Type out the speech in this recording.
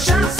shots.